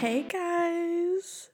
Hey guys!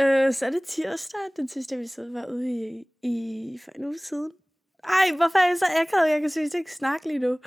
Uh, så er det tirsdag. Den sidste episode var ude i, i for en uge siden. Ej, hvorfor er jeg så akavet? Jeg kan synes ikke snakke lige nu.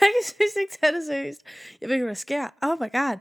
jeg kan synes ikke tage det seriøst. Jeg ved ikke, hvad der sker. Oh my god.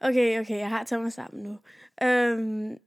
Okay, okay, jeg har taget mig sammen nu. Um,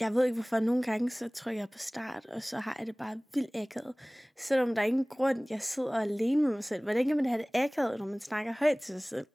jeg ved ikke, hvorfor nogle gange så trykker jeg på start, og så har jeg det bare vildt akavet. Selvom der er ingen grund, jeg sidder alene med mig selv. Hvordan kan man have det akavet, når man snakker højt til sig selv?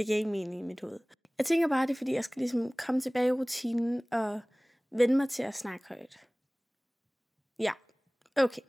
Det giver ikke mening i mit hoved. Jeg tænker bare, det er fordi, jeg skal ligesom komme tilbage i rutinen og vende mig til at snakke højt. Ja, okay.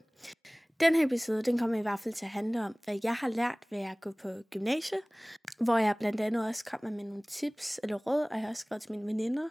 Den her episode, den kommer i hvert fald til at handle om, hvad jeg har lært ved at gå på gymnasiet, hvor jeg blandt andet også kommer med nogle tips eller råd, og jeg har også skrevet til mine veninder,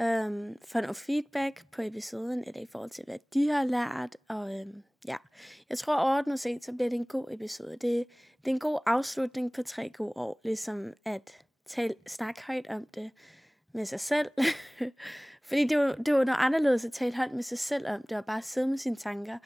øhm, for noget feedback på episoden, eller i forhold til, hvad de har lært, og øhm, ja, jeg tror overordnet set, så bliver det en god episode. Det, det er en god afslutning på tre gode år, ligesom at tale, snakke højt om det med sig selv. Fordi det var, det var noget anderledes at tale højt med sig selv om det, var bare sidde med sine tanker,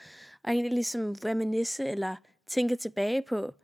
og egentlig ligesom reminisce eller tænke tilbage på,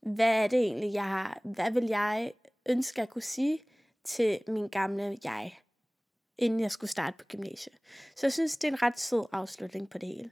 hvad er det egentlig, jeg har, hvad vil jeg ønske at kunne sige til min gamle jeg, inden jeg skulle starte på gymnasiet. Så jeg synes, det er en ret sød afslutning på det hele.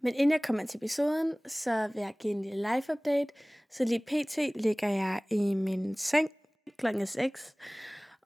Men inden jeg kommer til episoden, så vil jeg give en lille live update. Så lige pt. ligger jeg i min seng klokken 6.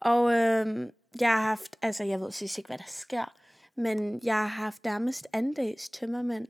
Og øh, jeg har haft, altså jeg ved sidst ikke, hvad der sker, men jeg har haft nærmest anden dags tømmermænd.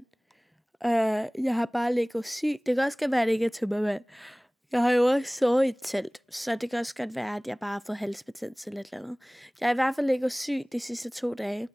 Øh, jeg har bare ligget syg. Det kan også være, at det ikke er tømmermænd. Jeg har jo også sovet i et telt, så det kan også godt være, at jeg bare har fået halsbetændelse eller et eller andet. Jeg er i hvert fald ikke syg de sidste to dage.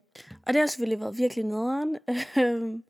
Og det har selvfølgelig været virkelig nederen.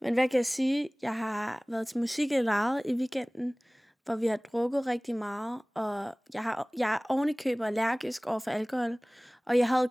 Men hvad kan jeg sige? Jeg har været til musik i lejet i weekenden, hvor vi har drukket rigtig meget, og jeg, har, jeg er ovenikøber køber allergisk over for alkohol, og jeg havde,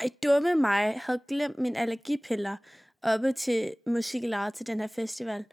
ej dumme mig, havde glemt mine allergipiller oppe til musik i lejet til den her festival.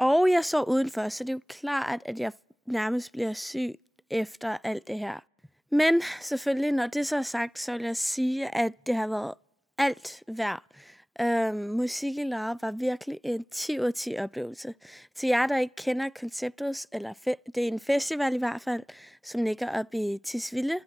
Og jeg så udenfor, så det er jo klart, at jeg nærmest bliver syg efter alt det her. Men selvfølgelig, når det så er sagt, så vil jeg sige, at det har været alt værd. Øhm, musik i Lara var virkelig en 10 ud 10 oplevelse. Til jer, der ikke kender konceptet, eller fe- det er en festival i hvert fald, som ligger op i Tisvilde,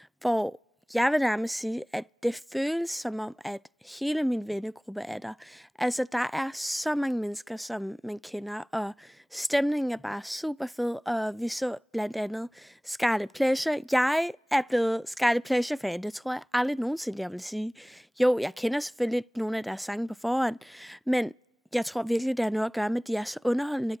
hvor jeg vil nærmest sige, at det føles som om, at hele min vennegruppe er der. Altså, der er så mange mennesker, som man kender, og stemningen er bare super fed, og vi så blandt andet Scarlet Pleasure. Jeg er blevet Scarlet Pleasure-fan, det tror jeg aldrig nogensinde, jeg vil sige. Jo, jeg kender selvfølgelig nogle af deres sange på forhånd, men jeg tror virkelig, det har noget at gøre med, at de er så underholdende at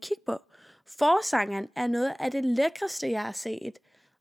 kigge på. Forsangeren er noget af det lækreste, jeg har set.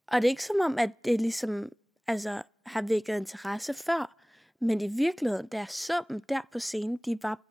Og det er ikke som om, at det ligesom altså, har vækket interesse før. Men i virkeligheden, der så dem der på scenen, de var,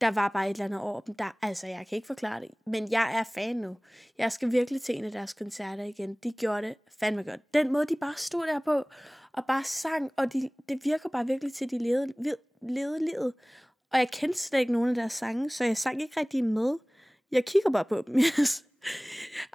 der var bare et eller andet over dem. Der, altså, jeg kan ikke forklare det, men jeg er fan nu. Jeg skal virkelig til en af deres koncerter igen. De gjorde det fandme godt. Den måde, de bare stod der på, og bare sang, og de, det virker bare virkelig til, at de levede, levede livet. Og jeg kendte slet ikke nogen af deres sange, så jeg sang ikke rigtig med. Jeg kigger bare på dem. Yes.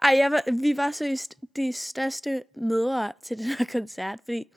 Ej, jeg var, vi var seriøst de største mødre til den her koncert, fordi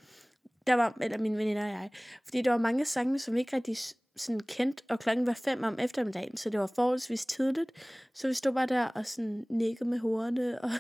der var, eller mine veninder og jeg, fordi der var mange sange, som vi ikke rigtig sådan kendt, og klokken var fem om eftermiddagen, så det var forholdsvis tidligt, så vi stod bare der og sådan nikkede med hovederne, og,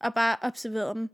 og bare observerede dem.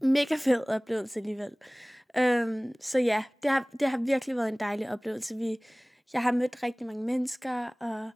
Mega fed oplevelse alligevel. Øhm, så ja, det har, det har virkelig været en dejlig oplevelse. Vi, jeg har mødt rigtig mange mennesker, og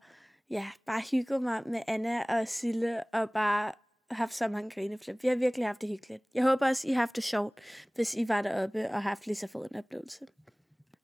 ja, bare hygget mig med Anna og Sille, og bare haft så mange grineflip. Vi har virkelig haft det hyggeligt. Jeg håber også, I har haft det sjovt, hvis I var deroppe og har haft lige så fed en oplevelse.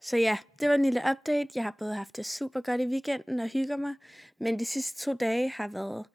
Så ja, det var en lille update. Jeg har både haft det super godt i weekenden og hygger mig, men de sidste to dage har været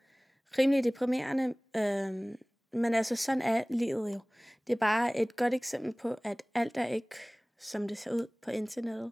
rimelig deprimerende. Øhm, men altså, sådan er livet jo. Det er bare et godt eksempel på, at alt er ikke, som det ser ud på internettet.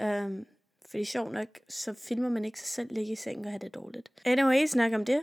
Øhm, fordi sjov nok, så filmer man ikke sig selv ligge i sengen og have det dårligt. Anyway, snak om det.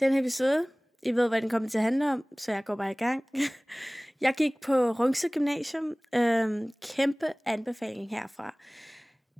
Den her episode i ved, hvad den kommer til at handle om, så jeg går bare i gang. jeg gik på Rungse Gymnasium. Øhm, kæmpe anbefaling herfra.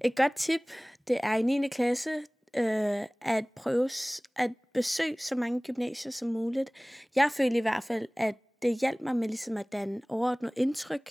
Et godt tip, det er i 9. klasse øh, at prøve at besøge så mange gymnasier som muligt. Jeg føler i hvert fald, at det hjalp mig med ligesom at danne overordnet indtryk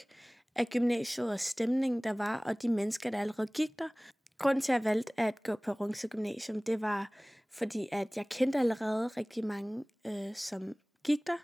af gymnasiet og stemningen, der var, og de mennesker, der allerede gik der. Grunden til, at jeg valgte at gå på Rungse Gymnasium, det var fordi at jeg kendte allerede rigtig mange, øh, som gik der,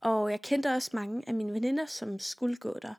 Og jeg kendte også mange af mine veninder, som skulle gå der.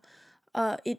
Og i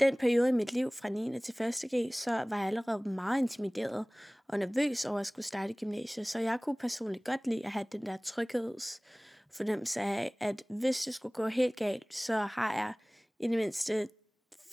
den periode i mit liv fra 9. til 1. G, så var jeg allerede meget intimideret og nervøs over at skulle starte gymnasiet. Så jeg kunne personligt godt lide at have den der tryghedsfornemmelse af, at hvis det skulle gå helt galt, så har jeg i det mindste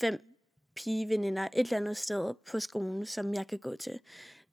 fem pigeveninder et eller andet sted på skolen, som jeg kan gå til.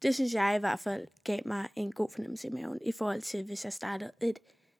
Det synes jeg i hvert fald gav mig en god fornemmelse i maven, i forhold til hvis jeg startede et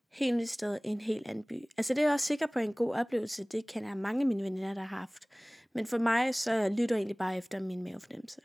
helt nyt sted i en helt anden by. Altså det er jeg også sikker på en god oplevelse, det kender jeg mange af mine veninder, der har haft. Men for mig, så lytter jeg egentlig bare efter min mavefornemmelse.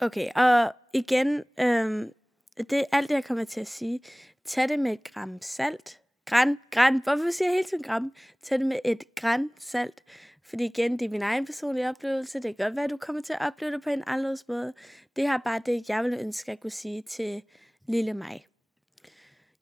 Okay, og igen, øhm, det er alt det, jeg kommer til at sige. Tag det med et gram salt. Gran, gran, hvorfor siger jeg hele tiden gram? Tag det med et gran salt. Fordi igen, det er min egen personlige oplevelse. Det kan godt være, at du kommer til at opleve det på en anderledes måde. Det her er bare det, jeg ville ønske at kunne sige til lille mig.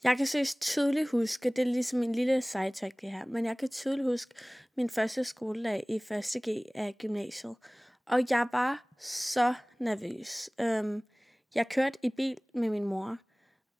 Jeg kan seriøst tydeligt huske, det er ligesom en lille sidetrack det her, men jeg kan tydeligt huske min første skoledag i 1.G af gymnasiet. Og jeg var så nervøs. Um, jeg kørte i bil med min mor,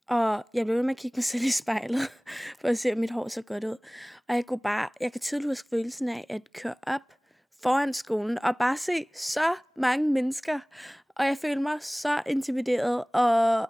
og jeg blev ved med at kigge mig selv i spejlet, for at se, om mit hår så godt ud. Og jeg kunne bare, jeg kan tydeligt huske følelsen af at køre op foran skolen, og bare se så mange mennesker. Og jeg følte mig så intimideret, og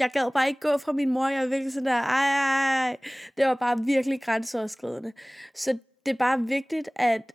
jeg gad bare ikke gå fra min mor. Jeg var virkelig sådan der, ej, ej. Det var bare virkelig grænseoverskridende. Så det er bare vigtigt, at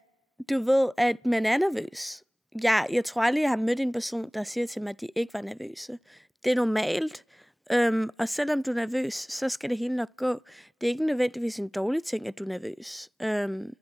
du ved, at man er nervøs. Jeg, jeg tror aldrig, jeg har mødt en person, der siger til mig, at de ikke var nervøse. Det er normalt. Øhm, og selvom du er nervøs, så skal det hele nok gå. Det er ikke nødvendigvis en dårlig ting, at du er nervøs. Øhm,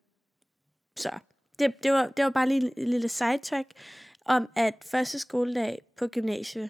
så det, det, var, det var bare lige en lille sidetrack om, at første skoledag på gymnasiet,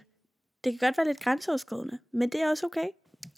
det kan godt være lidt grænseoverskridende, men det er også okay.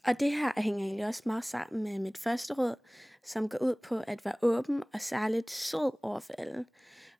Og det her hænger egentlig også meget sammen med mit første råd, som går ud på at være åben og særligt sød over for alle.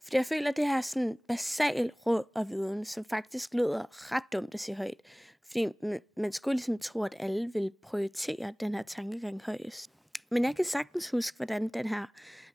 Fordi jeg føler, at det her er sådan basal råd og viden, som faktisk lyder ret dumt at sige højt. Fordi man skulle ligesom tro, at alle vil prioritere den her tankegang højest. Men jeg kan sagtens huske, hvordan den her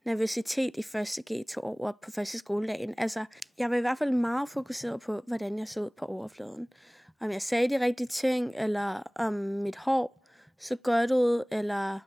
nervøsitet i første G tog over på første skoledagen. Altså, jeg var i hvert fald meget fokuseret på, hvordan jeg så ud på overfladen. Om jeg sagde de rigtige ting, eller om mit hår så godt ud, eller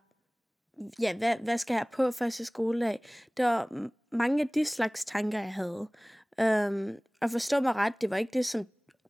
ja, hvad, hvad skal jeg have på første skoledag? Det var mange af de slags tanker, jeg havde. Øhm, um, og forstå mig ret, det var ikke det, som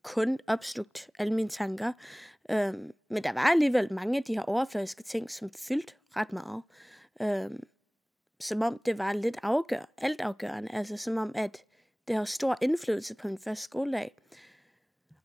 kun opslugt alle mine tanker. Øhm, men der var alligevel mange af de her overfladiske ting, som fyldte ret meget. Øhm, som om det var lidt afgør, alt afgørende. Altså som om, at det har stor indflydelse på min første skoledag.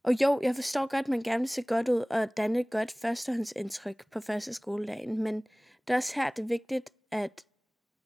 Og jo, jeg forstår godt, at man gerne vil se godt ud og danne et godt førstehåndsindtryk på første skoledagen, men det er også her, det er vigtigt at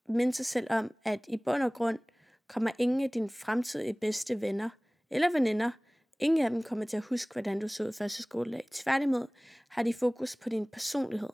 minde sig selv om, at i bund og grund kommer ingen af dine fremtidige bedste venner eller veninder, ingen af dem kommer til at huske, hvordan du så ud første skoledag. Tværtimod har de fokus på din personlighed.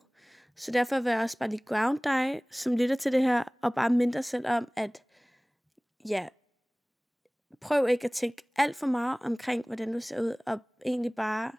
Så derfor vil jeg også bare lige ground dig, som lytter til det her, og bare minde dig selv om, at ja, prøv ikke at tænke alt for meget omkring, hvordan du ser ud, og egentlig bare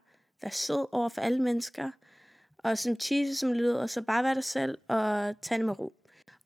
være sød over for alle mennesker, og som cheesy som lyder, så bare være dig selv og tage det med ro.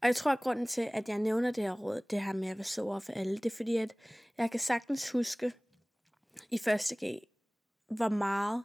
Og jeg tror, at grunden til, at jeg nævner det her råd, det her med at være sød over for alle, det er fordi, at jeg kan sagtens huske i første G, hvor meget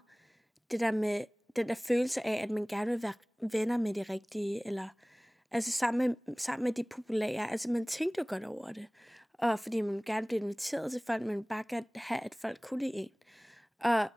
det der med den der følelse af, at man gerne vil være venner med de rigtige, eller altså sammen med, sammen med de populære. Altså man tænkte jo godt over det. Og fordi man gerne blev inviteret til folk, men bare gerne have, at folk kunne lide en. Og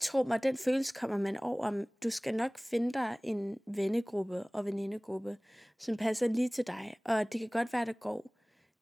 tro mig, den følelse kommer man over. Du skal nok finde dig en vennegruppe og venindegruppe, som passer lige til dig. Og det kan godt være, at det går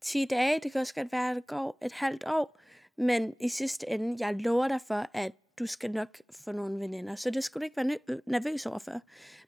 10 dage, det kan også godt være, at det går et halvt år. Men i sidste ende, jeg lover dig for, at du skal nok få nogle veninder. Så det skulle du ikke være øh, nervøs overfor.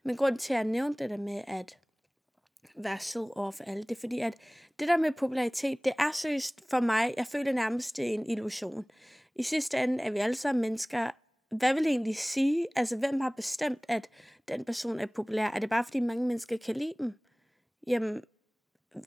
Men grunden til at nævne det der med at være sød over for alle, det er fordi, at det der med popularitet, det er seriøst for mig, jeg føler nærmest, det er en illusion. I sidste ende er vi alle sammen mennesker. Hvad vil det egentlig sige? Altså, hvem har bestemt, at den person er populær? Er det bare, fordi mange mennesker kan lide dem? Jamen,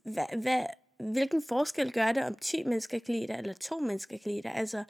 hvad, hvad, hvilken forskel gør det, om 10 mennesker kan lide dig, eller to mennesker kan lide dig? Altså,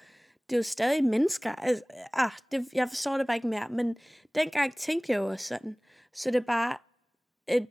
det er jo stadig mennesker. Altså, ah, det, jeg forstår det bare ikke mere. Men dengang tænkte jeg jo også sådan. Så det er bare et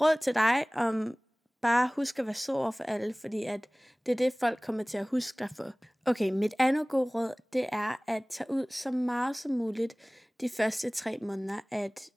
råd til dig om bare husk at være så over for alle, fordi at det er det, folk kommer til at huske dig for. Okay, mit andet gode råd, det er at tage ud så meget som muligt de første tre måneder, at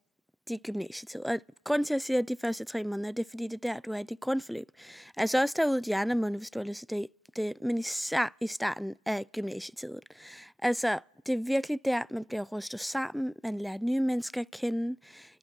de gymnasietid. Og grund til at sige, at de første tre måneder, det er fordi, det er der, du er i dit grundforløb. Altså også derude de andre måneder, hvis du har lyst til det, det, men især i starten af gymnasietiden. Altså, det er virkelig der, man bliver rustet sammen, man lærer nye mennesker at kende.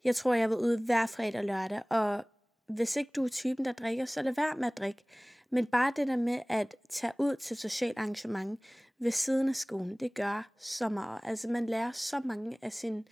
Jeg tror, jeg var ude hver fredag og lørdag, og hvis ikke du er typen, der drikker, så lad være med at drikke. Men bare det der med at tage ud til socialt arrangement ved siden af skolen, det gør så meget. Altså man lærer så mange af sine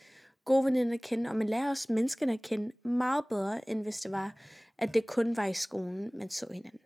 gode veninder at kende, og man lærer også menneskene at kende meget bedre, end hvis det var, at det kun var i skolen, man så hinanden.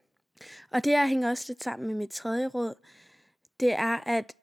Og det her hænger også lidt sammen med mit tredje råd. Det er, at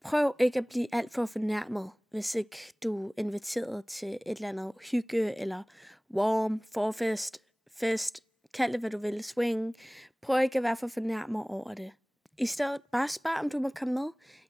prøv ikke at blive alt for fornærmet, hvis ikke du er inviteret til et eller andet hygge, eller warm, forfest, fest, kald det hvad du vil, swing. Prøv ikke at være for fornærmet over det. I stedet bare spørg, om du må komme med.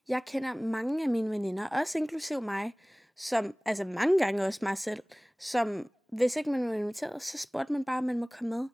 Jeg kender mange af mine veninder, også inklusiv mig, som, altså mange gange også mig selv, som hvis ikke man var inviteret, så spurgte man bare, om man må komme med.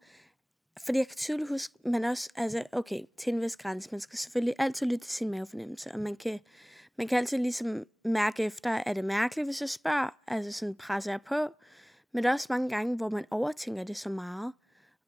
Fordi jeg kan tydeligt huske, man også, altså okay, til en vis grænse, man skal selvfølgelig altid lytte til sin mavefornemmelse, og man kan, man kan altid ligesom mærke efter, er det mærkeligt, hvis jeg spørger, altså sådan presser jeg på, men der er også mange gange, hvor man overtænker det så meget,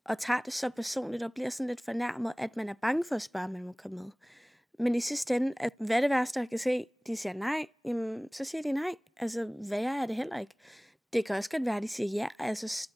og tager det så personligt, og bliver sådan lidt fornærmet, at man er bange for at spørge, om man må komme med. Men i sidste ende, at hvad er det værste, jeg kan se? De siger nej, jamen, så siger de nej. Altså, værre er det heller ikke. Det kan også godt være, at de siger ja. Altså,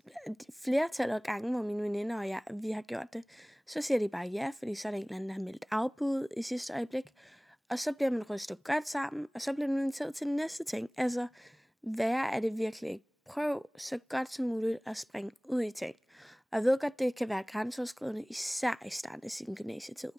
flertal af gange, hvor mine veninder og jeg, vi har gjort det, så siger de bare ja, fordi så er der en eller anden, der har meldt afbud i sidste øjeblik. Og så bliver man rystet godt sammen, og så bliver man inviteret til næste ting. Altså, værre er det virkelig ikke. Prøv så godt som muligt at springe ud i ting. Og jeg ved godt, det kan være grænseoverskridende, især i starten af sin gymnasietid.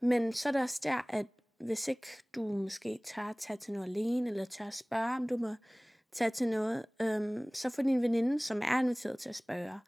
Men så er det også der, at hvis ikke du måske tør at tage til noget alene, eller tør at spørge, om du må tage til noget, øhm, så få din veninde, som er inviteret til at spørge,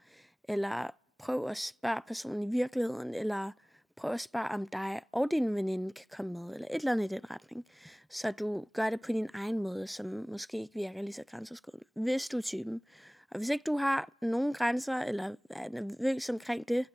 eller prøv at spørge personen i virkeligheden, eller prøv at spørge, om dig og din veninde kan komme med, eller et eller andet i den retning. Så du gør det på din egen måde, som måske ikke virker lige så grænseoverskridende, hvis du er typen. Og hvis ikke du har nogen grænser, eller er nervøs omkring det,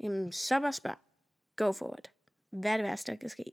jamen så bare spørg. Go for it. Hvad er det værste, der kan ske?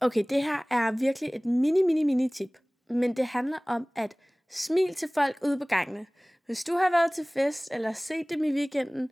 Okay, det her er virkelig et mini, mini, mini tip. Men det handler om at smil til folk ude på gangene. Hvis du har været til fest, eller set dem i weekenden,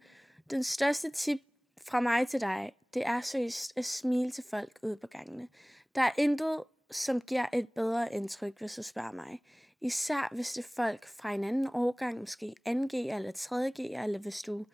den største tip fra mig til dig, det er seriøst at smile til folk ude på gangene. Der er intet, som giver et bedre indtryk, hvis du spørger mig. Især hvis det er folk fra en anden årgang, måske 2G eller 3G, eller hvis du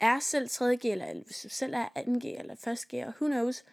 er selv 3G, eller hvis du selv er 2G eller 1G, og who knows.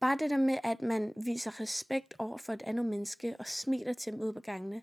Bare det der med, at man viser respekt over for et andet menneske, og smiler til dem ude på gangene,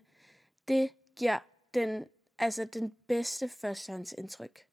det giver den, altså den bedste førstehåndsindtryk.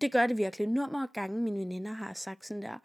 Det gør det virkelig. Nummer og gange mine veninder har sagt sådan der,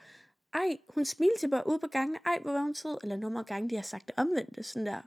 ej, hun smilte til mig ude på gangene, ej, hvor var hun sød. Eller nummer og gange, de har sagt det omvendte, sådan der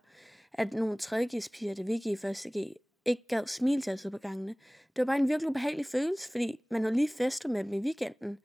at nogle 3G's-piger, det vi gik i 1. G, ikke gad smile til os på gangene. Det var bare en virkelig ubehagelig følelse, fordi man havde lige festet med dem i weekenden.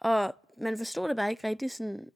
Og man forstod det bare ikke rigtig sådan,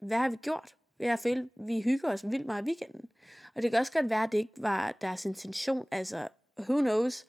hvad har vi gjort? Jeg følte, vi hygger os vildt meget i weekenden. Og det kan også godt være, at det ikke var deres intention. Altså, who knows?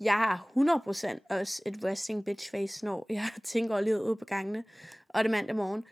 Jeg har 100% også et resting bitch face, når jeg tænker livet ud på gangene, og det mandag morgen.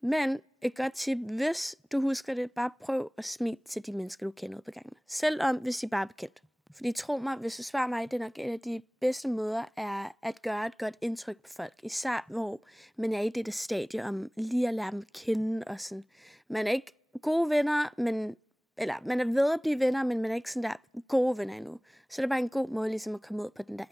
Men et godt tip, hvis du husker det, bare prøv at smile til de mennesker, du kender ud på gangene. Selvom hvis de bare er bekendt. Fordi tro mig, hvis du svarer mig, det er nok en af de bedste måder er at gøre et godt indtryk på folk. Især hvor man er i det der stadie om lige at lære dem at kende og sådan. Man er ikke gode venner, men eller man er ved at blive venner, men man er ikke sådan der gode venner endnu. Så det er bare en god måde ligesom at komme ud på den der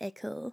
akavede,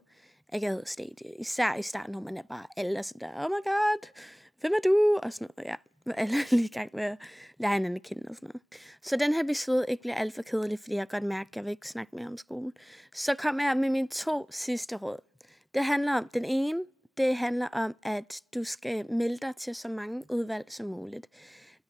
akavede stadie. Især i starten, hvor man er bare alle er sådan der, oh my god, hvem er du? Og sådan noget, ja. Hvor alle er lige i gang med at lære hinanden at kende og sådan noget. Så den her episode ikke bliver alt for kedelig, fordi jeg godt mærker, at jeg vil ikke snakke mere om skolen. Så kommer jeg med mine to sidste råd. Det handler om, den ene, det handler om, at du skal melde dig til så mange udvalg som muligt.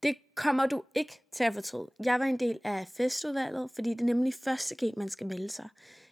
Det kommer du ikke til at fortryde. Jeg var en del af festudvalget, fordi det er nemlig første G, man skal melde sig.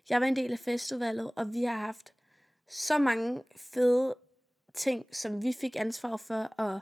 Jeg var en del af festudvalget, og vi har haft så mange fede ting, som vi fik ansvar for, og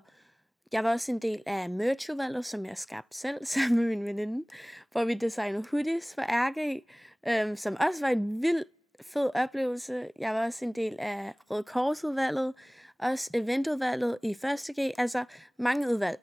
jeg var også en del af merchudvalget, som jeg skabte selv sammen med min veninde, hvor vi designede hoodies for RG, øhm, som også var en vild fed oplevelse. Jeg var også en del af Røde Korsudvalget, også eventudvalget i 1.G, altså mange udvalg.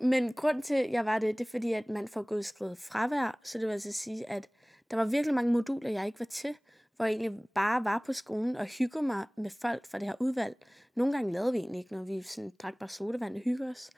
Men grund til, at jeg var det, det er fordi, at man får gået skrevet fravær, så det vil altså sige, at der var virkelig mange moduler, jeg ikke var til, hvor jeg egentlig bare var på skolen og hyggede mig med folk fra det her udvalg. Nogle gange lavede vi egentlig ikke noget, vi sådan, drak bare sodavand og hyggede os.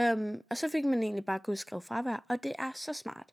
Um, og så fik man egentlig bare kunne skrive fravær, og det er så smart.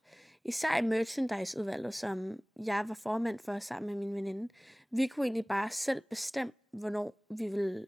Især i merchandise-udvalget, som jeg var formand for sammen med min veninde. Vi kunne egentlig bare selv bestemme, hvornår vi ville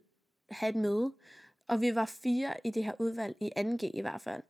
have et møde. Og vi var fire i det her udvalg, i 2G i hvert fald.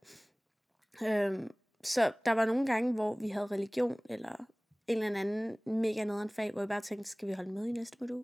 Um, så der var nogle gange, hvor vi havde religion, eller en eller anden mega nederen fag, hvor vi bare tænkte, skal vi holde med i næste modul?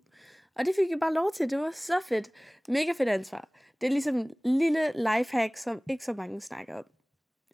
Og det fik jeg bare lov til. Det var så fedt. Mega fedt ansvar. Det er ligesom en lille lifehack, som ikke så mange snakker om.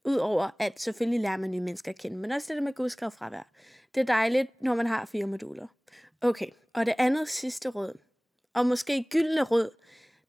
Udover at selvfølgelig lærer man nye mennesker at kende, men også det der med godskrevet fravær. Det er dejligt, når man har fire moduler. Okay, og det andet sidste råd, og måske gyldne råd,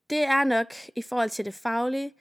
det er nok i forhold til det faglige,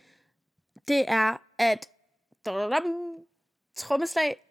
det er at trommeslag,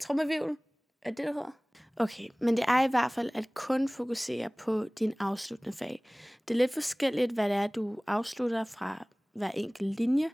trommevivl, er det, det hedder? Okay, men det er i hvert fald at kun fokusere på din afsluttende fag. Det er lidt forskelligt, hvad det er, du afslutter fra hver enkelt linje.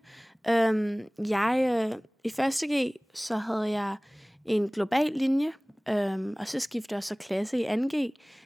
Øhm, jeg, øh, I første G, så havde jeg en global linje, øhm, og så skifter jeg så klasse i 2G.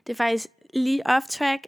Det er faktisk lige off-track.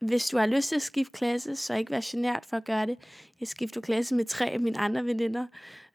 Hvis du har lyst til at skifte klasse, så ikke vær genert for at gøre det. Jeg skifter klasse med tre af mine andre veninder.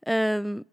Øhm,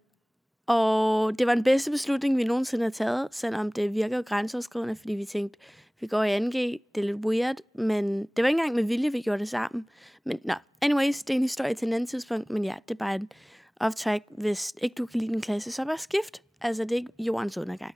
og det var den bedste beslutning, vi nogensinde har taget, selvom det virker jo grænseoverskridende, fordi vi tænkte, vi går i 2G, det er lidt weird, men det var ikke engang med vilje, vi gjorde det sammen. Men nå, no. anyways, det er en historie til en anden tidspunkt, men ja, det er bare en off-track. Hvis ikke du kan lide din klasse, så bare skift. Altså, det er ikke jordens undergang.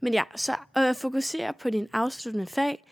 Men ja, så øh, fokuser på din afsluttende fag,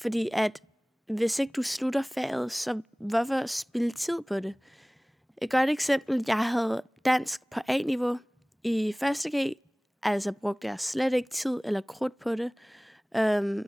fordi at hvis ikke du slutter faget, så hvorfor spille tid på det? Et godt eksempel, jeg havde dansk på A-niveau, i første G, altså brugte jeg slet ikke tid eller krudt på det. Um,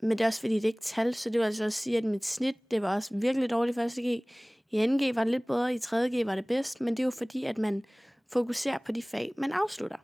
men det er også fordi, det ikke tal, så det vil altså også sige, at mit snit, det var også virkelig dårligt i første G. I 2G var det lidt bedre, i 3G var det bedst, men det er jo fordi, at man fokuserer på de fag, man afslutter.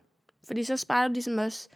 Fordi så sparer du ligesom også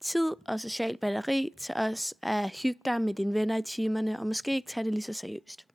tid og social batteri til os at hygge dig med dine venner i timerne, og måske ikke tage det lige så seriøst.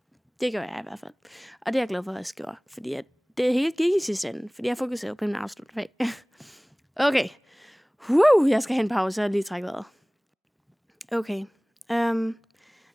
Det gør jeg i hvert fald. Og det er jeg glad for, at jeg gjorde, fordi at det hele gik i sidste ende, fordi jeg fokuserede på min afslutning. okay. Woo, jeg skal have en pause og lige trække vejret. Okay. Um,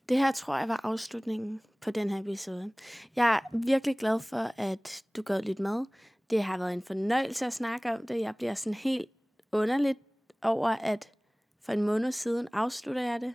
det her tror jeg var afslutningen på den her episode. Jeg er virkelig glad for, at du gad lidt med. Det har været en fornøjelse at snakke om det. Jeg bliver sådan helt underligt over, at for en måned siden afslutter jeg det.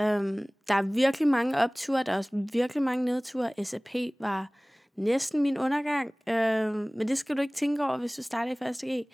Um, der er virkelig mange opture, der er også virkelig mange nedture. SAP var næsten min undergang. Øh, men det skal du ikke tænke over, hvis du starter i første G.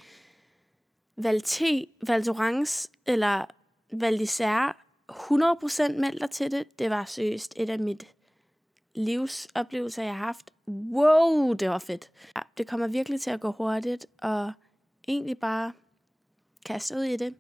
Valté, T, Val eller Valdisère, 100% meld dig til det. Det var seriøst et af mit livsoplevelser, jeg har haft. Wow, det var fedt. Ja, det kommer virkelig til at gå hurtigt, og egentlig bare kaste ud i det.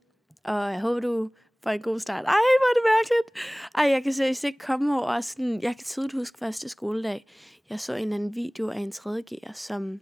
Og jeg håber, du får en god start. Ej, hvor er det mærkeligt. Ej, jeg kan seriøst ikke komme over sådan, jeg kan tydeligt huske første skoledag. Jeg så en anden video af en 3.G'er, som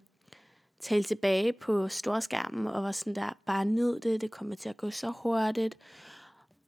talte tilbage på storskærmen og var sådan der, bare nyd det, det kommer til at gå så hurtigt.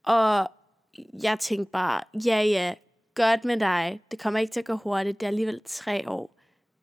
Og jeg tænkte bare, ja ja, godt med dig, det kommer ikke til at gå hurtigt, det er alligevel tre år.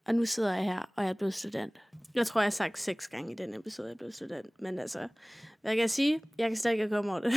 Og nu sidder jeg her, og jeg er blevet student. Jeg tror, jeg har sagt seks gange i den episode, jeg er blevet student. Men altså, hvad kan jeg sige? Jeg kan stadig ikke komme over det.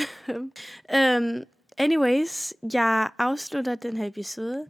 um, anyways, jeg afslutter den her episode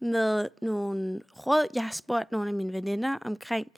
med nogle råd. Jeg har spurgt nogle af mine veninder omkring,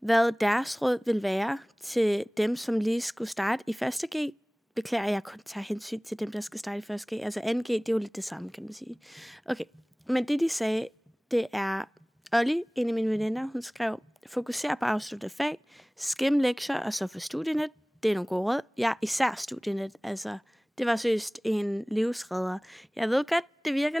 hvad deres råd vil være til dem, som lige skulle starte i første G. Beklager, at jeg kun tager hensyn til dem, der skal starte i første G. Altså 2G, det er jo lidt det samme, kan man sige. Okay, men det de sagde, det er Olli, en af mine veninder, hun skrev, fokuser på afsluttet fag, skim lektier og så få studienet. Det er nogle gode råd. Ja, især studienet. Altså, det var søst en livsredder. Jeg ved godt, det virker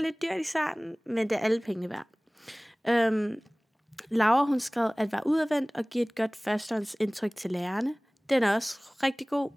lidt dyrt i starten, men det er alle pengene værd. Øhm, Laura, hun skrev at være udadvendt og give et godt førstehåndsindtryk til lærerne. Den er også rigtig god.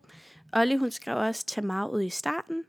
Olli, hun skrev også, tag meget ud i starten.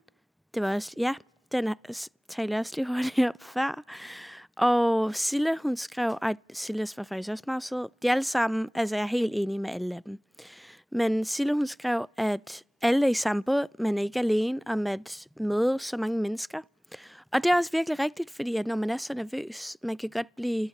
Det var også, ja, den talte jeg også lige hurtigt op før. Og Sille, hun skrev, ej, Silles var faktisk også meget sød. De alle sammen, altså jeg er helt enig med alle af dem. Men Sille, hun skrev, at alle er i samme båd, men er ikke alene om at møde så mange mennesker. Og det er også virkelig rigtigt, fordi at når man er så nervøs, man kan godt blive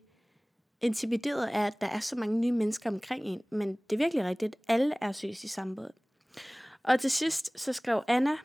intimideret af, at der er så mange nye mennesker omkring en. Men det er virkelig rigtigt, alle er søs i samme båd. Og til sidst, så skrev Anna,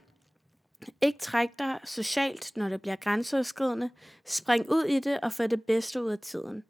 ikke træk dig socialt, når det bliver grænseoverskridende. Spring ud i det og få det bedste ud af tiden.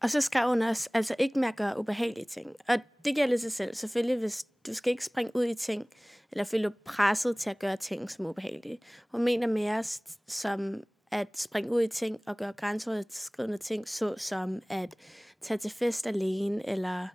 Og så skrev hun også, altså ikke med at gøre ubehagelige ting. Og det giver lidt sig selv. Selvfølgelig, hvis du skal ikke springe ud i ting, eller føle dig presset til at gøre ting som ubehagelige. Hun mener mere som at springe ud i ting og gøre grænseoverskridende ting, så som at tage til fest alene, eller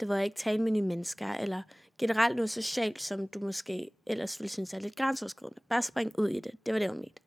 det var ikke tale med nye mennesker, eller generelt noget socialt, som du måske ellers ville synes er lidt grænseoverskridende. Bare spring ud i det. Det var det, jeg mente.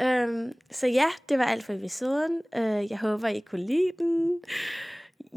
Øhm, så ja, det var alt for episoden. Øh, jeg håber, I kunne lide den.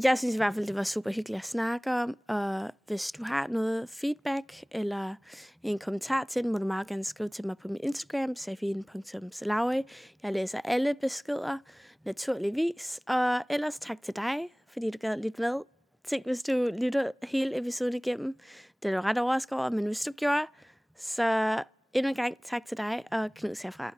Jeg synes i hvert fald, det var super hyggeligt at snakke om, og hvis du har noget feedback eller en kommentar til den, må du meget gerne skrive til mig på min Instagram, safien.salawi. Jeg læser alle beskeder, naturligvis. Og ellers tak til dig, fordi du gad lidt med. Tænk, hvis du lytter hele episoden igennem. Det er du ret overrasket over, men hvis du gjorde, så endnu en gang tak til dig, og knus herfra.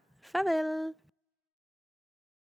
Farvel!